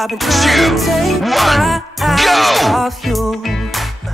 I've been trying to take my eyes off you.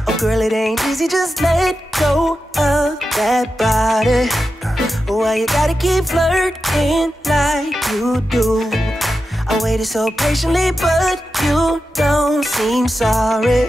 Oh, girl, it ain't easy, just let go of that body. Why you gotta keep flirting like you do? I waited so patiently, but you don't seem sorry.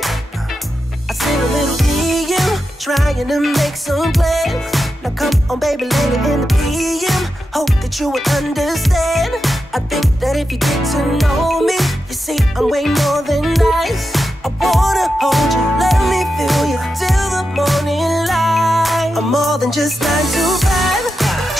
I seen a little DM trying to make some plans. Now come on, baby, later in the PM. Hope that you would understand. I think that if you get to know me, see I'm way more than nice. I wanna hold you, let me feel you till the morning light. I'm more than just nine to five.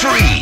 Three,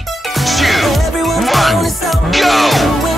two, Everyone's one, go!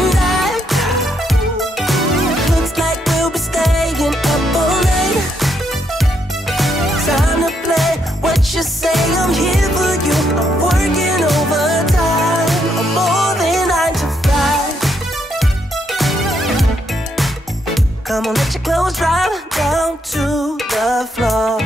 Come on, let your clothes drop down to the floor.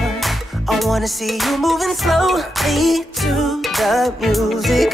I wanna see you moving slowly to the music.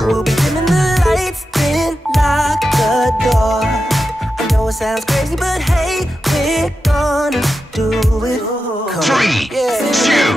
We'll be dimming the lights, then lock the door. I know it sounds crazy, but hey, we're gonna do it. Come Three, yeah. two,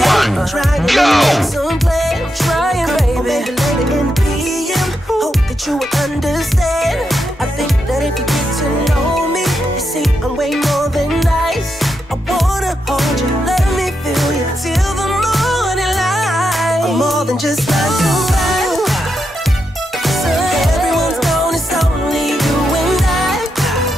one, go!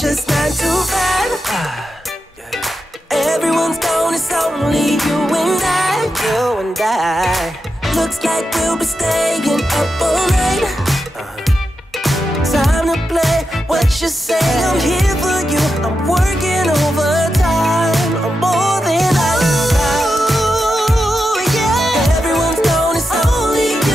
Just nine to five. Everyone's gone, it's only you and I, you and I. Looks like we'll be staying up all night. Time to play what you say. I'm here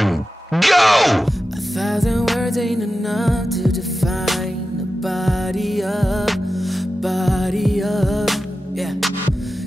on, go! A thousand words ain't enough to define the body up, body of, yeah.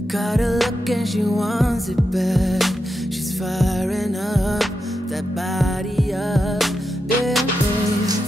Got a look and she wants it back. She's firing up that body up, yeah.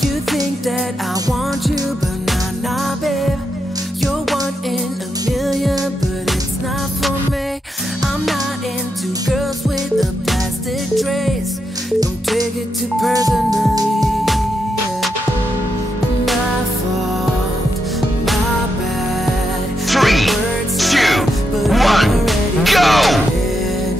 You think that I want you, but not, nah, babe.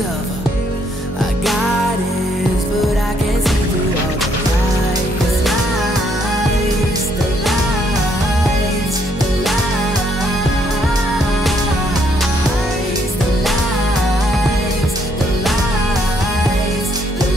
It. The lies, the lies, the lies, the lies, the lies, the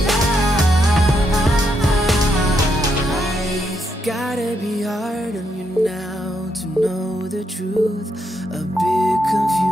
lies. Gotta be hard on you now to know the truth. A bit confused.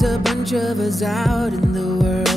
There's a bunch of us out in the world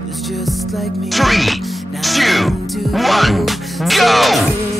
who's just like me. Three, Now two, one, go!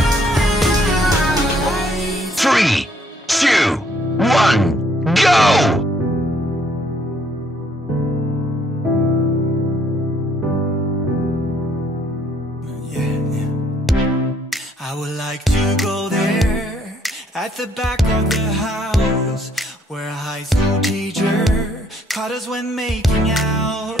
I would like to go there at the back of the house where a high school teacher caught us when making out.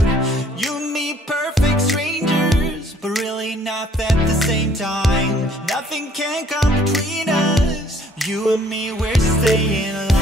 You and me, perfect strangers, but really not at the same time. Nothing can come between us. You and me, we're staying alive,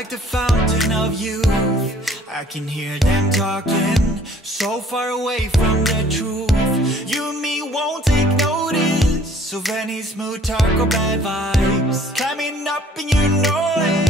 like the fountain of youth. I can hear them talking so far away from the truth. You and me won't take notice of any smooth talk or bad vibes. Climbing up and you know it.